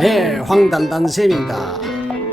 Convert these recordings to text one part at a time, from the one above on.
네, 황단단쌤입니다.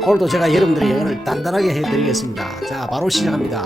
오늘도 제가 여러분들의 영어를 단단하게 해드리겠습니다. 자, 바로 시작합니다.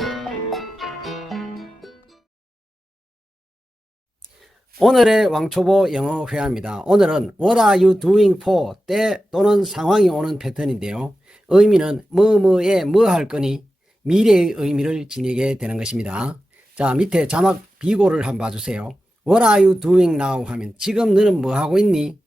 오늘의 왕초보 영어 회화입니다. 오늘은 What are you doing for? 때 또는 상황이 오는 패턴인데요. 의미는 뭐뭐에 뭐 할 거니 미래의 의미를 지니게 되는 것입니다. 자, 밑에 자막 비고를 한번 봐주세요. What are you doing now? 하면 지금 너는 뭐 하고 있니?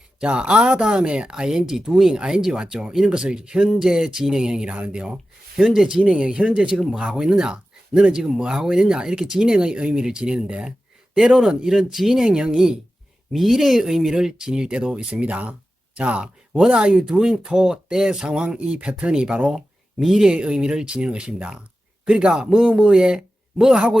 자, 아 다음에 ing, doing, ing 왔죠. 이런 것을 현재 진행형이라 하는데요. 현재 진행형, 현재 지금 뭐 하고 있느냐? 너는 지금 뭐 하고 있느냐? 이렇게 진행의 의미를 지니는데, 때로는 이런 진행형이 미래의 의미를 지닐 때도 있습니다. 자, what are you doing for 때 상황 이 패턴이 바로 미래의 의미를 지니는 것입니다. 그러니까 뭐 뭐에 뭐 하고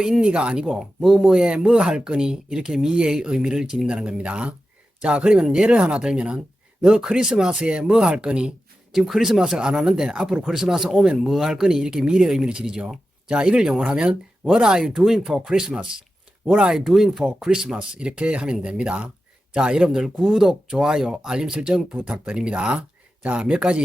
있니가 아니고 뭐 뭐에 뭐 할 거니 이렇게 미래의 의미를 지닌다는 겁니다. 자, 그러면 예를 하나 들면은 너 크리스마스에 뭐 할 거니? 지금 크리스마스가 안 하는데 앞으로 크리스마스 오면 뭐 할 거니? 이렇게 미래 의미를 지니죠. 자, 이걸 영어로 하면 What are you doing for Christmas? What are you doing for Christmas? 이렇게 하면 됩니다. 자, 여러분들 구독, 좋아요, 알림 설정 부탁드립니다. 자, 몇 가지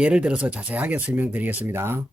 예를 들어서 자세하게 설명드리겠습니다.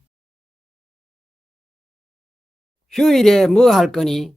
휴일에 뭐 할 거니?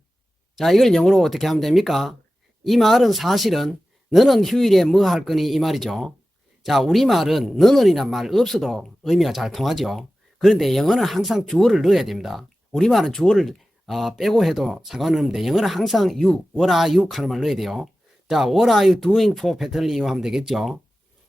자, 이걸 영어로 어떻게 하면 됩니까? 이 말은 사실은 너는 휴일에 뭐 할 거니? 이 말이죠. 자, 우리말은 너는이란 말 없어도 의미가 잘 통하죠. 그런데 영어는 항상 주어를 넣어야 됩니다. 우리말은 주어를 어, 빼고 해도 상관없는데 영어는 항상 you, what are you 하는 말 넣어야 돼요. 자, what are you doing for 패턴을 이용하면 되겠죠.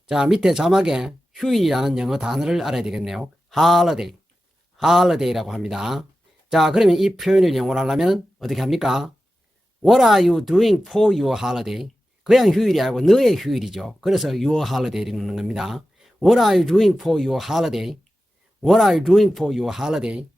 자, 밑에 자막에 휴일이라는 영어 단어를 알아야 되겠네요. holiday, holiday라고 합니다. 자, 그러면 이 표현을 영어로 하려면 어떻게 합니까? What are you doing for your holiday? 그냥 휴일이 아니고 너의 휴일이죠. 그래서 your holiday를 넣는 겁니다. What are you doing for your holiday? What are you doing for your holiday?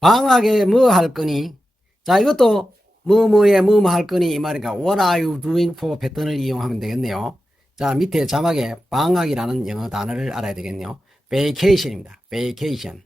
방학에 뭐 할 거니? 자, 이것도 뭐뭐에 뭐 뭐 할 거니 이 말이니까 What are you doing for 패턴을 이용하면 되겠네요. 자, 밑에 자막에 방학이라는 영어 단어를 알아야 되겠네요. vacation입니다. vacation.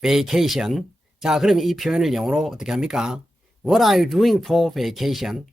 vacation. 자, 그러면 이 표현을 영어로 어떻게 합니까? What are you doing for vacation?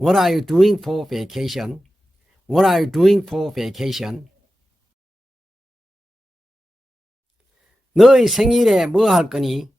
What are you doing for vacation? What are you doing for vacation? 너의 생일에 뭐 할 거니?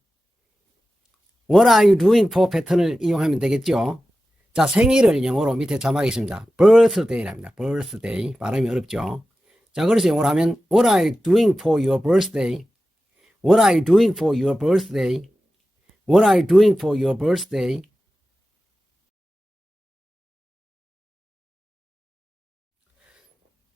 What are you doing for 패턴을 이용하면 되겠죠? 자, 생일을 영어로 밑에 자막이 있습니다. birthday랍니다. birthday. 발음이 어렵죠? 자, 그래서 영어로 하면 What are you doing for your birthday? What are you doing for your birthday? What are you doing for your birthday?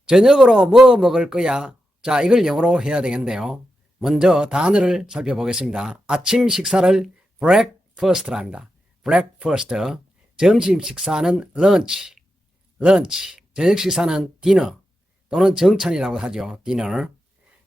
저녁으로 뭐 먹을 거야? 자, 이걸 영어로 해야 되겠네요. 먼저 단어를 살펴보겠습니다. 아침 식사를 breakfast라 합니다. breakfast. 점심 식사는 lunch. lunch. 저녁 식사는 dinner. 또는 정찬이라고 하죠. dinner.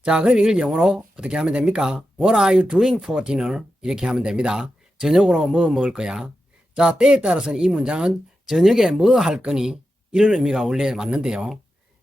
자, 그럼 이걸 영어로 어떻게 하면 됩니까? What are you doing for dinner? 이렇게 하면 됩니다. 저녁으로 뭐 먹을 거야? 자, 때에 따라서는 이 문장은 저녁에 뭐 할 거니? 이런 의미가 원래 맞는데요.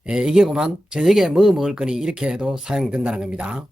예, 이게 그만 저녁에 뭐 먹을 거니? 이렇게 해도 사용된다는 겁니다.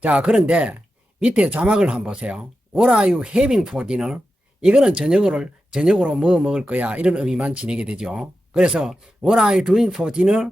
자, 그런데 밑에 자막을 한번 보세요. What are you having for dinner? 이거는 저녁으로, 저녁으로 뭐 먹을 거야? 이런 의미만 지니게 되죠. 그래서 What are you doing for dinner?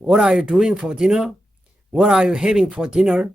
What are you doing for dinner? What are you having for dinner?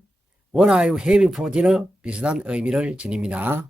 What are you having for dinner? 비슷한 의미를 지닙니다.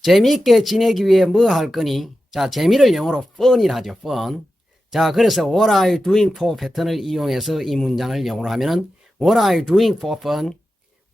재미있게 지내기 위해 뭐 할 거니? 자, 재미를 영어로 fun이라 하죠. fun. 자, 그래서 what are you doing for 패턴을 이용해서 이 문장을 영어로 하면은 what are you doing for fun?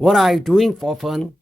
What are you doing for fun?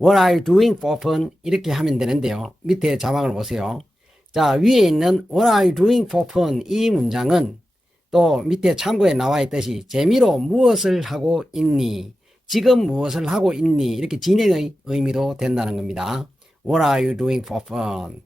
What are you doing for fun? 이렇게 하면 되는데요. 밑에 자막을 보세요. 자, 위에 있는 What are you doing for fun? 이 문장은 또 밑에 참고에 나와 있듯이 재미로 무엇을 하고 있니? 지금 무엇을 하고 있니? 이렇게 진행의 의미도 된다는 겁니다. What are you doing for fun?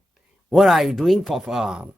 What are you doing for fun?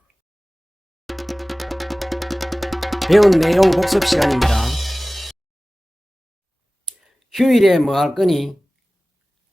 배운 내용 복습 시간입니다. 휴일에 뭐 할 거니?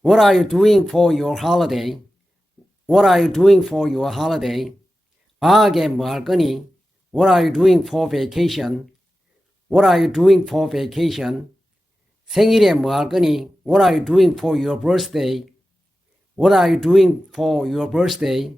What are you doing for your holiday? What are you doing for your holiday? 방학에 뭐 할 거니? What are you doing for vacation? What are you doing for vacation? 생일에 뭐 할 거니? What are you doing for your birthday? What are you doing for your birthday?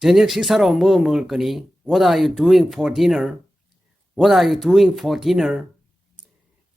저녁 식사로 뭐 먹을 거니? What are you doing for dinner? What are you doing for dinner?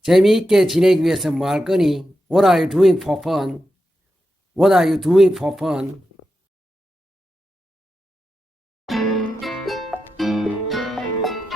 재미있게 지내기 위해서 뭐 할 거니? What are you doing for fun? What are you doing for fun?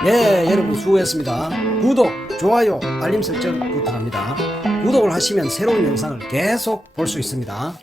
네, 여러분 수고했습니다. 구독, 좋아요, 알림 설정 부탁합니다. 구독을 하시면 새로운 영상을 계속 볼 수 있습니다.